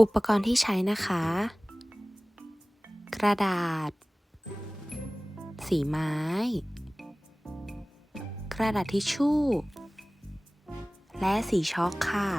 อุปกรณ์ที่ใช้นะคะ กระดาษ สีไม้ กระดาษทิชชู่ และสีช็อกค่ะ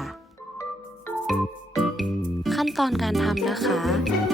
ขั้นตอนการทำนะคะ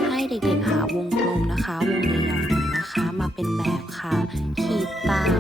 ให้เด็กๆหาวงกลมนะคะ วงใหญ่ๆนะคะ มาเป็นแบบค่ะ ขีดตาม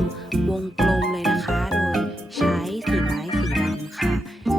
วงกลมเลยนะคะ โดยใช้สีไม้สีดำค่ะ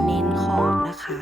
เน้นขอบนะคะ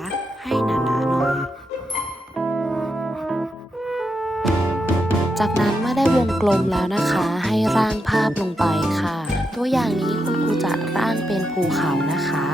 จากนั้นเมื่อได้วงกลมแล้วนะคะ ให้ร่างภาพลงไปค่ะ ตัวอย่างนี้คุณครูจะร่างเป็นภูเขานะคะ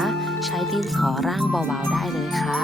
ใช้ดินสอร่างเบาๆได้เลยค่ะ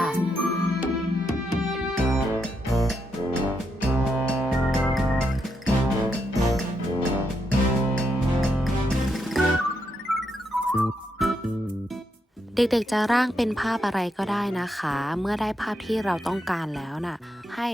เด็กๆจะร่างเป็นภาพอะไรก็ได้นะคะ เมื่อได้ภาพที่เราต้องการแล้วน่ะ ให้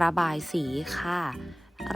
ระบายสีค่ะ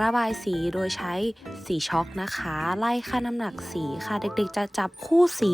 ระบายสีโดยใช้สีช็อกนะคะ ไล่ค่าน้ำหนักสีค่ะ เด็กๆ จะจับคู่สี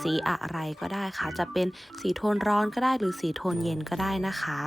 สีอะไรก็ได้ค่ะ จะเป็นสีโทนร้อนก็ได้หรือสีโทนเย็นก็ได้นะคะ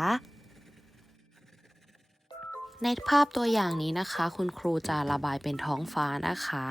ในภาพตัวอย่างนี้นะคะ คุณครูจะระบายเป็นท้องฟ้านะคะ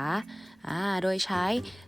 อ่าโดยใช้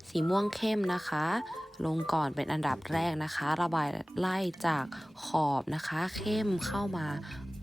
สีม่วงเข้มนะคะ ลงก่อนเป็นอันดับแรกนะคะ ระบายไล่จากขอบนะคะ เข้มเข้ามา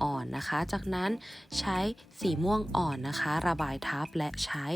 อ่อนนะคะ จากนั้นใช้สีม่วงอ่อนนะคะ ระบายทับและใช้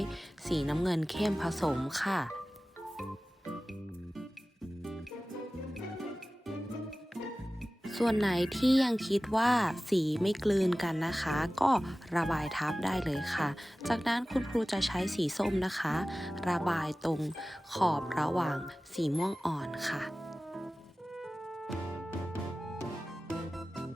สีน้ำเงินเข้มผสมค่ะส่วนไหนที่ยังคิดว่าสีไม่กลืนกันนะคะ ก็ระบายทับได้เลยค่ะ จากนั้นคุณครูจะใช้สีส้มนะคะ ระบายตรงขอบระหว่างสีม่วงอ่อนค่ะ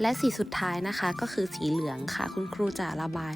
และสีสุดท้ายนะคะก็คือสีเหลืองค่ะ คุณครูจะระบาย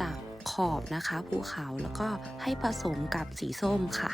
จากขอบนะคะภูเขาแล้วก็ให้ผสมกับสีส้มค่ะ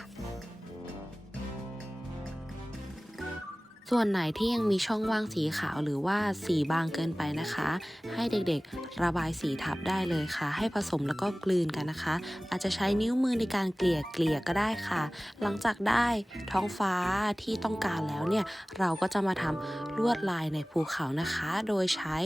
ส่วนไหนที่ยังมีช่องว่างสีขาวหรือว่าสีบางเกินไปนะคะ ให้เด็กๆระบายสีทับได้เลยค่ะ ให้ผสมแล้วก็กลืนกันนะคะ อาจจะใช้นิ้วมือในการเกลี่ยเกลี่ยก็ได้ค่ะ หลังจากได้ท้องฟ้าที่ต้องการแล้วเนี่ยเราก็จะมาทำลวดลายในภูเขานะคะ โดยใช้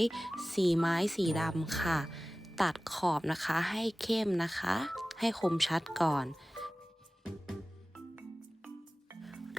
สีไม้สีดำค่ะ ตัดขอบนะคะให้เข้มนะคะ ให้คมชัดก่อน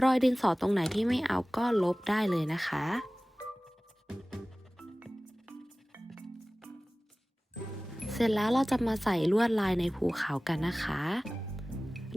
รอยดินสอตรงไหนที่ไม่เอาก็ลบได้เลยนะคะ เสร็จแล้วเราจะมาใส่ลวดลายในภูเขากันนะคะ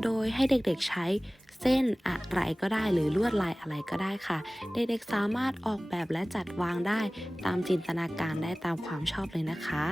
โดยให้เด็กๆใช้เส้นอะไรก็ได้หรือลวดลายอะไรก็ได้ค่ะ เด็กๆสามารถออกแบบและจัดวางได้ตามจินตนาการได้ตามความชอบเลยนะคะ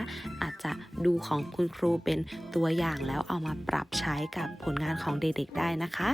อาจจะดูของคุณครูเป็นตัวอย่างแล้วเอามาปรับใช้กับผลงานของเด็กๆได้นะคะ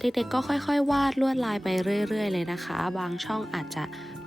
เด็กๆก็ค่อยๆ วาดลวดลายไปเรื่อย ๆ เลยนะคะ บางช่องอาจจะ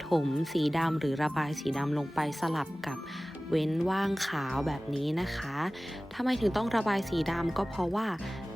ถมสีดำหรือระบายสีดำลงไปสลับกับเว้นว่างขาวแบบนี้นะคะทำไมถึงต้องระบายสีดำก็เพราะว่า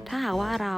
ถ้าหากว่าเรา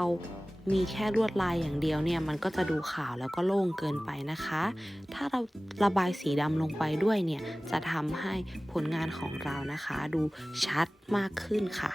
มีแค่ลวดลายอย่างเดียวเนี่ยมันก็จะดูขาวแล้วก็โล่งเกินไปนะคะ ถ้าเราระบายสีดำลงไปด้วยเนี่ยจะทำให้ผลงานของเรานะคะ ดูชัดมากขึ้นค่ะ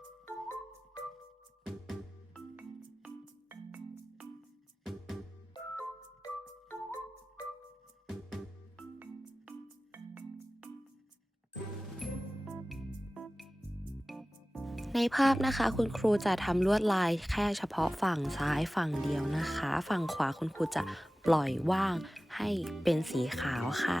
ในภาพนะคะคุณครูจะทำลวดลายแค่เฉพาะฝั่งซ้ายฝั่งเดียวนะคะ ฝั่งขวาคุณครูจะปล่อยว่างให้เป็นสีขาวค่ะ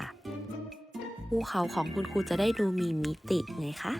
ภูเขาของคุณครูจะได้ดูมีมิติไงคะ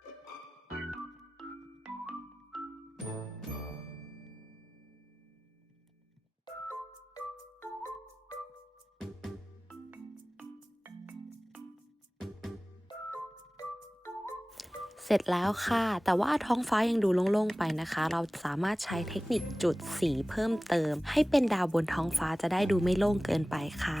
เสร็จแล้วค่ะ แต่ว่าท้องฟ้ายังดูโล่งๆไปนะคะ เราสามารถใช้เทคนิคจุดสีเพิ่มเติม ให้เป็นดาวบนท้องฟ้าจะได้ดูไม่โล่งเกินไปค่ะ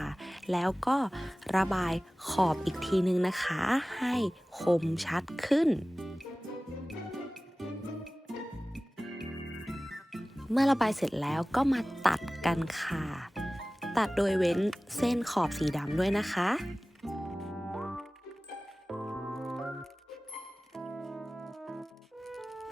แล้วก็ระบายขอบอีกทีนึงนะคะ ให้คมชัดขึ้นเมื่อระบายเสร็จแล้วก็มาตัดกันค่ะ ตัดโดยเว้นเส้นขอบสีดำด้วยนะคะ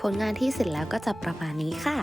ผลงานที่เสร็จแล้วก็จะประมาณนี้ค่ะ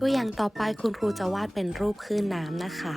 ตัวอย่างต่อไปคุณครูจะวาดเป็นรูปคลื่นน้ำนะคะ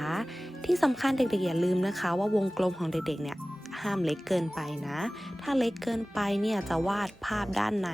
ที่สำคัญเด็กๆอย่าลืมนะคะ ว่าวงกลมของเด็กๆเนี่ยห้ามเล็กเกินไปนะ ถ้าเล็กเกินไปเนี่ยจะวาดภาพด้านใน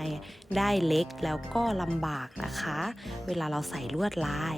ได้เล็กแล้วก็ลำบากนะคะ เวลาเราใส่ลวดลาย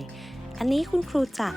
อันนี้คุณครูจะ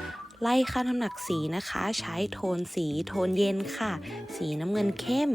ไล่ค่าน้ำหนักสีนะคะ ใช้โทนสีโทนเย็นค่ะ สีน้ำเงินเข้ม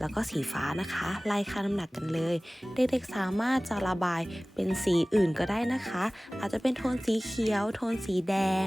แล้วก็สีฟ้านะคะ ไล่ค่าน้ำหนักกันเลย เด็กๆสามารถจะระบายเป็นสีอื่นก็ได้นะคะ อาจจะเป็นโทนสีเขียว โทนสีแดง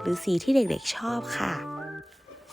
หรือสีที่เด็กๆชอบค่ะ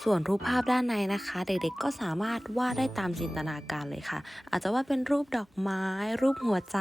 ส่วนรูปภาพด้านในนะคะ เด็กๆก็สามารถวาดได้ตามจินตนาการเลยค่ะ อาจจะวาดเป็นรูปดอกไม้ รูปหัวใจ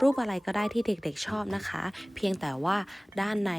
รูปอะไรก็ได้ที่เด็กๆชอบนะคะ เพียงแต่ว่าด้านใน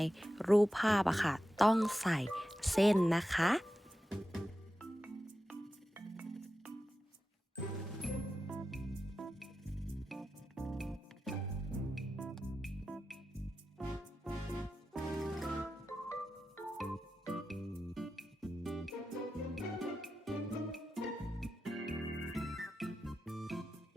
รูปภาพอะค่ะ ต้องใส่เส้นนะคะ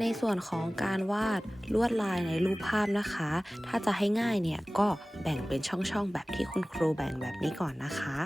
ในส่วนของการวาดลวดลายในรูปภาพนะคะ ถ้าจะให้ง่ายเนี่ยก็แบ่งเป็นช่องๆ แบบที่คุณครูแบ่งแบบนี้ก่อนนะคะ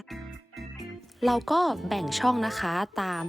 เราก็แบ่งช่องนะคะตาม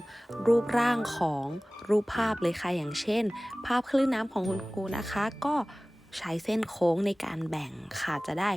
รูปร่างของรูปภาพเลยค่ะ อย่างเช่น ภาพคลื่นน้ำของคุณครูนะคะ ก็ใช้เส้นโค้งในการแบ่งค่ะจะได้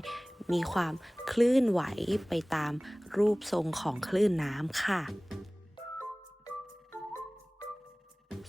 มีความคลื่นไหวไปตามรูปทรงของคลื่นน้ำค่ะ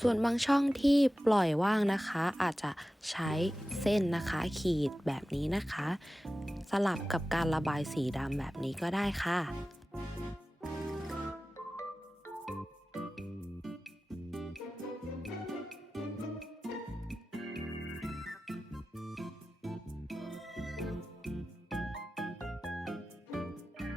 ส่วนบางช่องที่ปล่อยว่างนะคะ อาจจะใช้เส้นนะคะ ขีดแบบนี้นะคะ สลับกับการระบายสีดำแบบนี้ก็ได้ค่ะ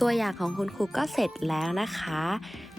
ตัวอย่างของคุณครูก็เสร็จแล้วนะคะ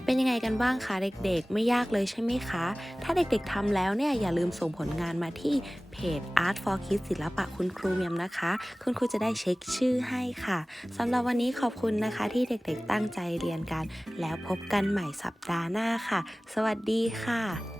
เป็นยังไงกันบ้างคะเด็กๆ ไม่ยากเลยใช่ไหมคะ ถ้าเด็กๆทำแล้วเนี่ยอย่าลืมส่งผลงานมาที่เพจ Art for Kids ศิลปะคุณครูเมียมนะคะ คุณครูจะได้เช็คชื่อให้ค่ะสำหรับวันนี้ขอบคุณนะคะที่เด็กๆตั้งใจเรียนกัน แล้วพบกันใหม่สัปดาห์หน้าค่ะ สวัสดีค่ะ